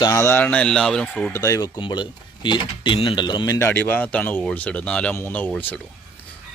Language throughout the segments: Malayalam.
സാധാരണ എല്ലാവരും ഫ്രൂട്ട് തൈ വെക്കുമ്പോൾ ഈ ടിൻ ഉണ്ടല്ലോ. റമ്മിന്റെ അടിഭാഗത്താണ് ഹോൾസ് ഇടുക. നാലോ മൂന്നോ ഹോൾസ് ഇടും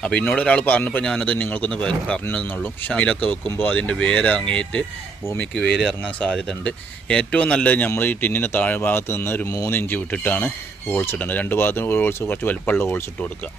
അപ്പോൾ എന്നോട് ഒരാൾ പറഞ്ഞപ്പോൾ ഞാനത് നിങ്ങൾക്കൊന്ന് പറഞ്ഞു തന്നുള്ളൂ ഷാമിലൊക്കെ വെക്കുമ്പോൾ അതിന്റെ വേര് ഇറങ്ങിയിട്ട് ഭൂമിക്ക് വേര് ഇറങ്ങാൻ സാധ്യതയുണ്ട്. ഏറ്റവും നല്ലത് നമ്മൾ ഈ ടിന്നിന്റെ താഴെ ഭാഗത്ത് നിന്ന് ഒരു മൂന്ന് ഇഞ്ച് വിട്ടിട്ടാണ് ഹോൾസ് ഇടേണ്ടത് രണ്ട് ഭാഗത്തും ഹോൾസ് കുറച്ച് വലിപ്പമുള്ള ഹോൾസ് ഇട്ട് കൊടുക്കുക.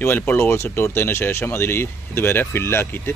ഈ വലിപ്പമുള്ള ഹോൾസ് ഇട്ട് കൊടുത്തതിന് ശേഷം അതിൽ ഈ ഇതുവരെ ഫില്ലാക്കിയിട്ട്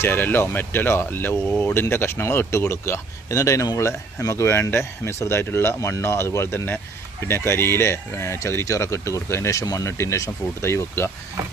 ചിരലോ മെറ്റലോ അല്ല ഓടിന്റെ കഷ്ണങ്ങളോ ഇട്ട് കൊടുക്കുക. എന്നിട്ട് അതിന് മുകളിൽ നമുക്ക് വേണ്ട മിശ്രിതമായിട്ടുള്ള മണ്ണോ അതുപോലെ തന്നെ പിന്നെ കരിയിലെ ചകിരിച്ചോറൊക്കെ ഇട്ട് കൊടുക്കുക. അതിന് ശേഷം മണ്ണിട്ടതിന് ശേഷം ഫ്രൂട്ട് തൈ വെക്കുക.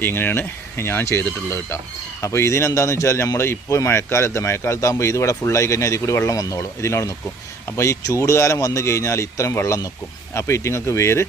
ഇങ്ങനെയാണ് ഞാൻ ചെയ്തിട്ടുള്ളത് കേട്ടോ. അപ്പോൾ ഇതിനെന്താണെന്ന് വെച്ചാൽ നമ്മൾ ഇപ്പോൾ മഴക്കാലത്ത് മഴക്കാലത്താകുമ്പോൾ ഇത് ഇവിടെ ഫുള്ളായി കഴിഞ്ഞാൽ ഇതിൽ കൂടി വെള്ളം വന്നോളും ഇതിനോട് നിൽക്കും അപ്പോൾ ഈ ചൂടുകാലം വന്നു കഴിഞ്ഞാൽ ഇത്രയും വെള്ളം നിൽക്കും അപ്പോൾ ഇറ്റിങ്ങൾക്ക് വേര്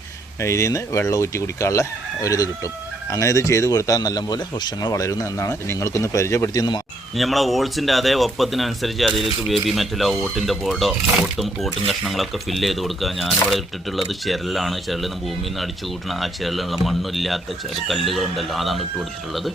ഇതിൽ നിന്ന് വെള്ളം ഊറ്റി കുടിക്കാനുള്ള ഒരിത് കിട്ടും. അങ്ങനെ ഇത് ചെയ്ത് കൊടുത്താൽ നല്ലപോലെ വൃക്ഷങ്ങൾ വളരുന്നു എന്നാണ് നിങ്ങൾക്കൊന്ന് പരിചയപ്പെടുത്തിയെന്ന് മാത്രം. നമ്മളെ ഓൾസിന്റെ അതേ ഒപ്പത്തിനനുസരിച്ച് അതിലേക്ക് വേബി മെറ്റലോ ഓട്ടിന്റെ ബോർഡോ ഓട്ടും ഓട്ടും കഷ്ണങ്ങളൊക്കെ ഫില്ല് ചെയ്ത് കൊടുക്കുക. ഞാനിവിടെ ഇട്ടിട്ടുള്ളത് ചിരലാണ്. ചെരലിന് ഭൂമിയിൽ നിന്ന് അടിച്ചു കൂട്ടണം ആ ചിരലിലുള്ള മണ്ണില്ലാത്ത ചെറു കല്ലുകളുണ്ടല്ലോ അതാണ് ഇട്ട് കൊടുത്തിട്ടുള്ളത്.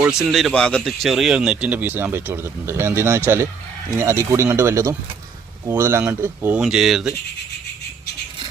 ഓൾസിന്റെ ഒരു ഭാഗത്ത് ചെറിയൊരു നെറ്റിന്റെ പീസ് ഞാൻ വെച്ചു കൊടുത്തിട്ടുണ്ട്. എന്തിനാന്ന് വെച്ചാൽ ഇനി അതിൽ കൂടി ഇങ്ങോട്ട് വല്ലതും കൂടുതൽ അങ്ങോട്ട് പോവുകയും ചെയ്യരുത്.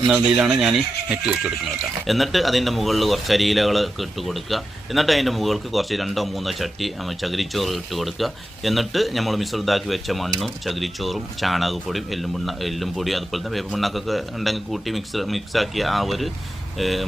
എന്നതിലാണ് ഞാൻ ഈ നെറ്റ് വെച്ച് കൊടുക്കുന്നത് കേട്ടോ. എന്നിട്ട് അതിന്റെ മുകളിൽ കുറച്ച് അരിയിലകളൊക്കെ ഇട്ട് കൊടുക്കുക. എന്നിട്ട് അതിന്റെ മുകൾക്ക് കുറച്ച് രണ്ടോ മൂന്നോ ചട്ടി ചകിരിച്ചോറ് ഇട്ട് കൊടുക്കുക. എന്നിട്ട് നമ്മൾ മിശ്രിതാക്കി വെച്ച മണ്ണും ചകിരിച്ചോറും ചാണകപ്പൊടിയും എല്ലും മുണ്ണ എല്ലും പൊടി അതുപോലെ തന്നെ വേപ്പ് മണ്ണൊക്കെ ഉണ്ടെങ്കിൽ കൂട്ടി മിക്സ് മിക്സാക്കി ആ ഒരു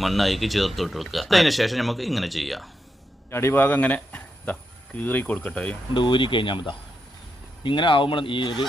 മണ്ണായിക്ക് ചേർത്ത് ഇട്ട് കൊടുക്കുക. അതിന് ശേഷം നമുക്ക് ഇങ്ങനെ ചെയ്യാം. അടിഭാഗം അങ്ങനെ ഇതാ കീറി കൊടുക്കട്ടെ. ഇത് ഊരി കഴിഞ്ഞാൽ മതാ ഇങ്ങനെ ആവുമ്പോൾ ഈ ഒരു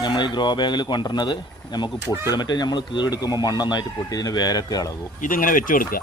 നമ്മൾ ഈ ഗ്രോ ബാഗിൽ കൊണ്ടുവരുന്നത് നമുക്ക് പൊട്ടില്ല മറ്റേ നമ്മൾ കീറെടുക്കുമ്പോൾ മണ്ണൊന്നായിട്ട് പൊട്ടി ഇതിന് വേരൊക്കെ ഇളകും. ഇതിങ്ങനെ വെച്ച് കൊടുക്കുക.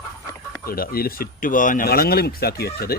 ഇടുക. ഇതിൽ ചുറ്റുഭാഗം വളങ്ങൾ മിക്സാക്കി വെച്ചത്.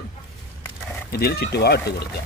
ഇതിൽ ചുറ്റുഭാഗം ഇട്ട് കൊടുക്കുക.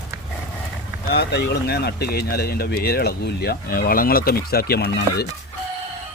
ആ തൈകൾ ഇങ്ങനെ നട്ട് കഴിഞ്ഞാൽ ഇതിന്റെ വേര് ഇളകില്ല. വളങ്ങളൊക്കെ മിക്സാക്കിയ മണ്ണാണിത്.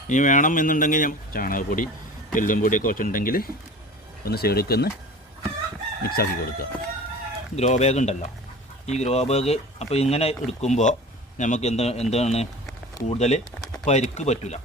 ഇനി വേണം എന്നുണ്ടെങ്കിൽ ഞാൻ ചാണകപ്പൊടി എല്ലും പൊടിയൊക്കെ വെച്ചിട്ടുണ്ടെങ്കിൽ ഒന്ന് സൈഡിലേക്ക് ഒന്ന് മിക്സാക്കി കൊടുക്കുക. ഗ്രോ ബാഗ് ഉണ്ടല്ലോ. ഈ ഗ്രോ ബാഗ് അപ്പോൾ ഇങ്ങനെ എടുക്കുമ്പോൾ നമുക്ക് എന്താ എന്താണ് കൂടുതൽ പരിക്ക് പറ്റില്ല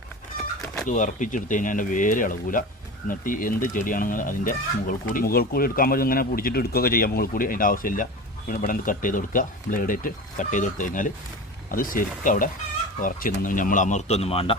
ഇത് വറപ്പിച്ചെടുത്ത് കഴിഞ്ഞാൽ അതിന്റെ വേര് ഇളകൂല. എന്നിട്ട് എന്ത് ചെടിയാണെങ്കിൽ അതിന്റെ മുകൾ കൂടി മുകൾ കൂടി എടുക്കാൻ പറ്റും. ഇങ്ങനെ പിടിച്ചിട്ട് എടുക്കുകയൊക്കെ ചെയ്യാം മുകൾ കൂടി. അതിന്റെ ആവശ്യമില്ല. പിന്നെ ഇവിടെ കട്ട് ചെയ്ത് കൊടുക്കുക. ബ്ലേഡായിട്ട് കട്ട് ചെയ്ത് കൊടുത്തു കഴിഞ്ഞാൽ അത് ശരിക്കും അവിടെ ഉറച്ചു നിന്ന് നമ്മൾ അമർത്തൊന്നും വേണ്ട.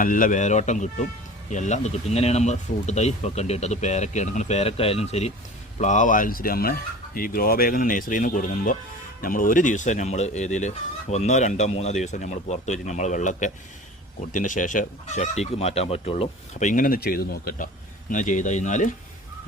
നല്ല വേരോട്ടം കിട്ടും. എല്ലാം ഇത് കിട്ടും. ഇങ്ങനെയാണ് നമ്മൾ ഫ്രൂട്ട് തൈ വെക്കേണ്ടി കിട്ടും അത് പേരക്കയാണെങ്കിൽ പേരക്കായാലും ശരി പ്ലാവ് ആയാലും ശരി നമ്മളെ ഈ ഗ്രോ ബാഗിൽ നിന്ന് നഴ്സറിയിൽ നിന്ന് കൊടുക്കുമ്പോൾ നമ്മൾ ഒരു ദിവസം നമ്മൾ ഇതിൽ ഒന്നോ രണ്ടോ മൂന്നോ ദിവസം നമ്മൾ പുറത്ത് വെച്ച് നമ്മൾ വെള്ളമൊക്കെ കൊടുത്തതിന് ശേഷം ചട്ടിക്ക് മാറ്റാൻ പറ്റുള്ളൂ. അപ്പോൾ ഇങ്ങനെ ഒന്ന് ചെയ്ത് നോക്കട്ടോ ഇങ്ങനെ ചെയ്ത് കഴിഞ്ഞാൽ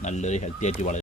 നല്ലൊരു ഹെൽത്തി ആയിട്ട് വളരും.